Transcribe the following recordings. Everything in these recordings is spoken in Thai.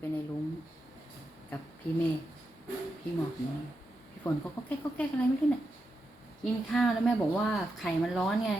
เป็นในลุงกับพี่เมฆพี่หมอกนี่พี่ฝนเขาก็แก้ก็แก้อะไรไม่รู้เนี่ยกินข้าวแล้วแม่บอกว่าไข่มันร้อนไง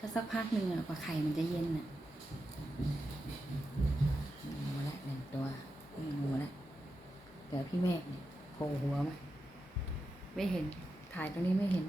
ก็สักพักหนึ่งอะกว่าไข่มันจะเย็นน่ะหนูละหนึ่งตัวนี่งูละเดี๋ยวพี่เมฆเนี่ยโผล่หัวมาไม่เห็นถ่ายตรงนี้ไม่เห็น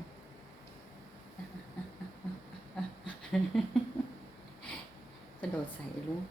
กระโดดใส่ลุง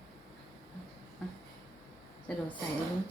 กระโดดใส่ไอ้ลุง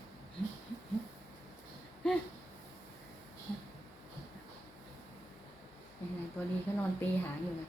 ยังไงตัวดีก็นอนตีหางอยู่นะ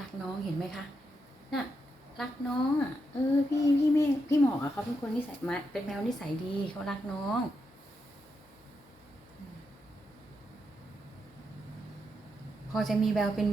รักน้องเห็นไหมคะน่ะรักน้องอะ เออ พี่พี่เมฆพี่หมอกอะเขาเป็นคนนิสัยมาเป็นแมวนิสัยดีเขารักน้อง พอจะมีแววเป็น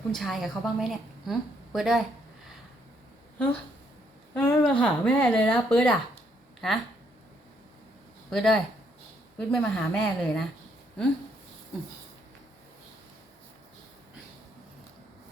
คุณชายกับเขาบ้างไหมเนี่ยหึเปิดเลยเฮ้ยเอ้ยมาหาแม่เลยนะเปิดอะฮะเปิดเลยเปิดไม่มาหาแม่เลยนะหึอืม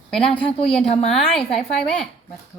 ไปนั่งข้างตู้เย็นทำไม สายไฟแม่บัดโถ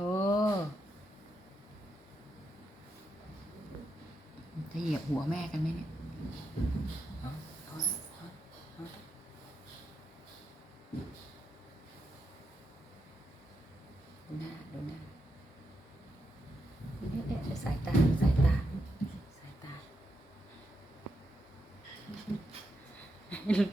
จะเหยียบหัวแม่กันไหมเนี่ยเอาเอาเอาเอา ดูหน้าดูหน้าเอ๊ะเอ๊ะเอ๊ะ สายตา สายตา สายตา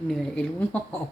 เหนื่อยไอ้ลุงหอบหอบ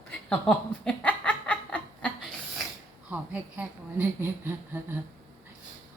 หอบแหกๆเอาไว้นี่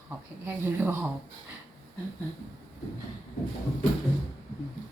หอบแหกๆเลยหอบ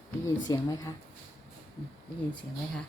ได้ยินเสียงไหมคะ ได้ยินเสียงไหมคะ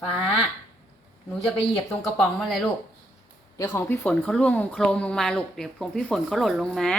ฟ้า หนูจะไปเหยียบตรงกระป๋องมาเลยลูก ดี๋ยวของพี่ฝนเขาล่วงลงโครมลงมาลูกเดี๋ยวของพี่ฝนเขาหล่นลงมา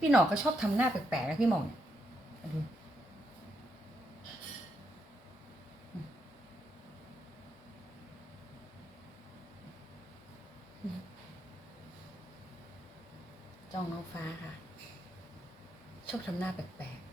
พี่หนอกก็ชอบทำหน้าแปลกๆนะพี่หมองเนี่ยมาดูจ้องน้องฟ้าค่ะ ชอบทำหน้าแปลกๆ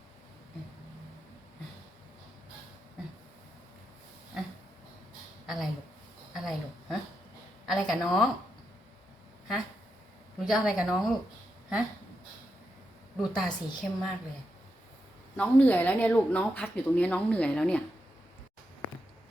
อะไรลูก อะไรลูก ฮะ อะไรกับน้อง ฮะ หนูจะอะไรกับน้องลูก ฮะ ดูตาสีเข้มมากเลย น้องเหนื่อยแล้วเนี่ยลูก น้องพักอยู่ตรงนี้น้องเหนื่อยแล้วเนี่ย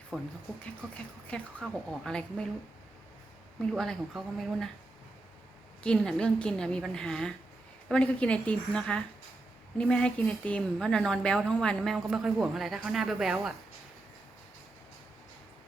ฝนเขาคุกแคกคุกแคกคุกแคกเขาเข้าออกอะไรก็ไม่รู้ ไม่รู้อะไรของเขาก็ไม่รู้นะ กินอะเรื่องกินอะมีปัญหา แล้ววันนี้ก็กินไอติมนะคะวันนี้แม่ให้กินไอติมเพราะนอนแบลทั้งวันแม่ก็ไม่ค่อยห่วงอะไรถ้าเขาหน้าแบลๆอะ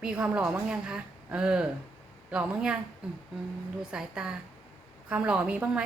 มีความหล่อมั้งยังคะ เออ หล่อมั้งยังดูสายตา ความหล่อมีบ้างไหม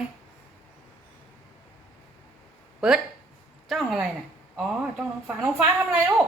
เปิดจ้องอะไรน่ะ อ๋อ จ้องน้องฟ้า น้องฟ้าทำอะไรลูก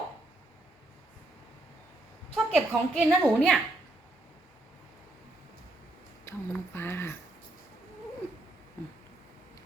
ชอบเก็บของกินนะหนูเนี่ย จ้องน้องฟ้าค่ะ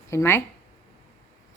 เห็นไหม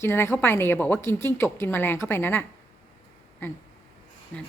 กินอะไรเข้าไปเนี่ยอย่าบอกว่ากินจิ้งจกกินแมลงเข้าไปนั่นน่ะ นั่น นั่น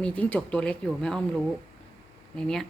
มีจิ้งจกตัวเล็กอยู่แม่อ้อมรู้ ในเนี้ย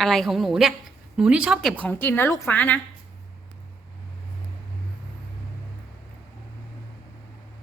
อะไรของหนูเนี่ย หนูนี่ชอบเก็บของกินนะลูกฟ้านะ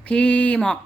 พี่หมอก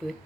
ปืด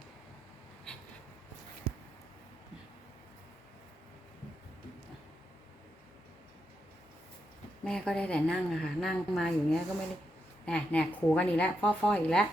แม่ก็ได้แต่นั่งอะค่ะ นั่งมาอยู่เนี้ยก็ไม่ได้แหน่แหน่ขู่กันอีกแล้วฟ้อฟ้ออีกแล้ว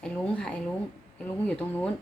ไอ้ลุงค่ะไอ้ลุงไอ้ลุงอยู่ตรงนู้น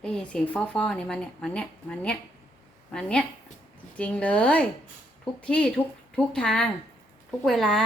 ได้ยินเสียงฟ้อฟ้อเนี่ยมันเนี่ยมันเนี่ยมันเนี่ยมันเนี่ยจริงเลย ทุกที่ทุกทุกทาง ทุกเวลา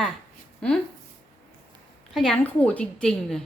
หืมขยันขู่จริง ๆ เลย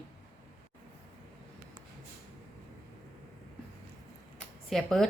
เสียเปิด